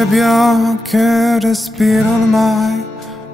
nebbia che respiro ormai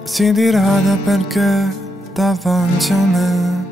si dirada perché davanti a me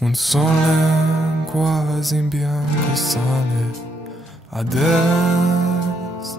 un sole quasi in bianco sale ad est.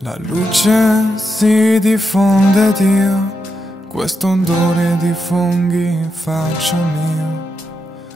La luce si diffonde Dio, questo odore di funghi faccia mio,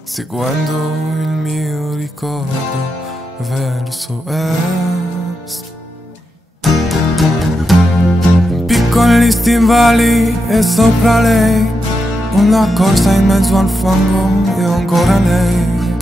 seguendo il mio ricordo verso est. Piccoli stivali e sopra lei, una corsa in mezzo al fango e ancora lei.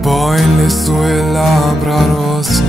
Poi le sue labbra rosse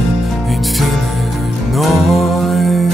e infine noi.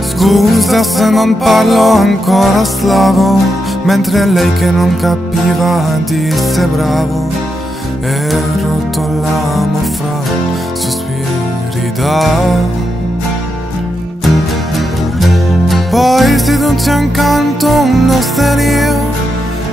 Scusa se non parlo ancora slavo, mentre lei che non capiva disse bravo e rotolamo fra da poi si seduti accanto un'osteria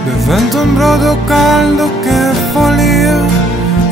bevendo un brodo caldo che follia.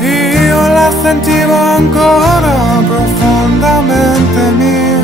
Io la sentivo ancora profondamente mia.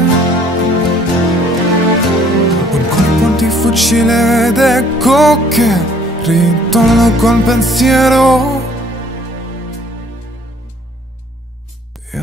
Un colpo di fucile ed ecco che ritorno col pensiero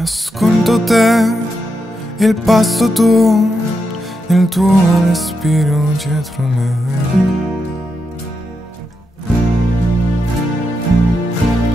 ascolto te, il passo tu, il tuo respiro dietro me.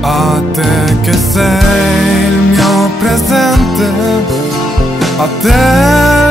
A te che sei il mio presente, a te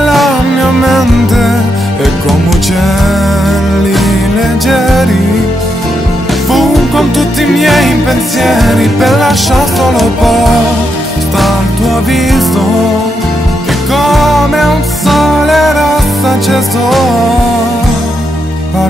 la mia mente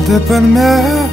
arde per me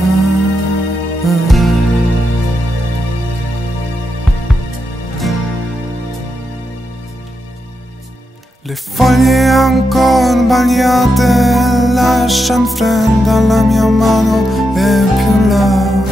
Le foglie ancora bagnate lasciano fredda la mia mano e più là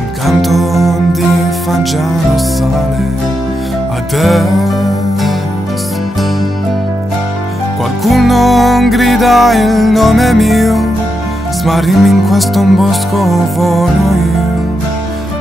un canto di fagiano sale ad est. Qualcuno grida il nome mio, smarrimi in questo bosco volo io,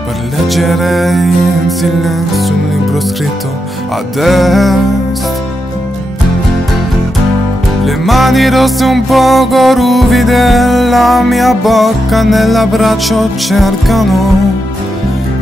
per leggere in silenzio un libro scritto ad est. Le mani rosse un poco ruvide, la mia bocca nell'abbraccio cercano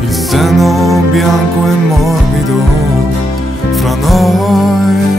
il seno bianco e morbido fra noi.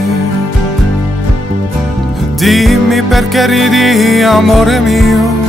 Dimmi perché ridi, amore mio,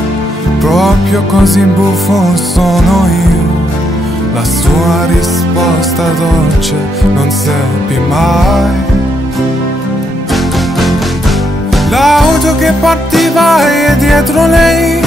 proprio così buffo sono io. La sua risposta dolce non seppi mai. L'auto che partiva e dietro lei,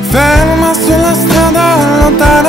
ferma sulla strada lontana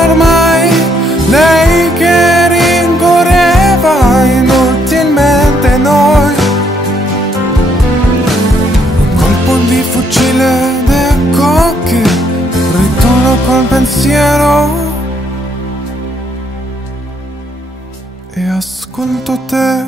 ascolto te,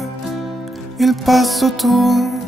il passo tuo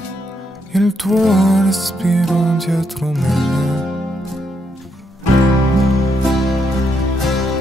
il tuo respiro dietro me.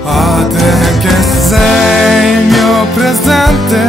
A te che sei il mio presente,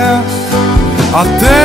a te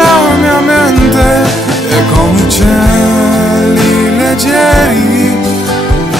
la mia mente è come uccelli leggeri.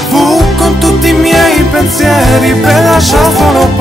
Fu con tutti i miei pensieri per lasciare solo un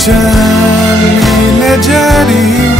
uccelli leggeri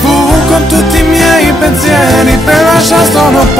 Fu con tutti i miei pensieri per lasciare solo un